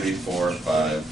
three, four, five.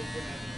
Thank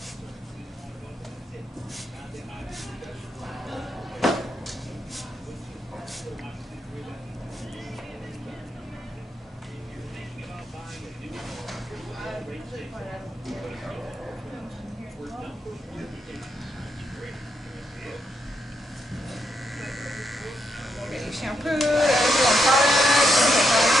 Okay, shampoo, everyone product,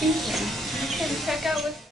Thank you. You can check out with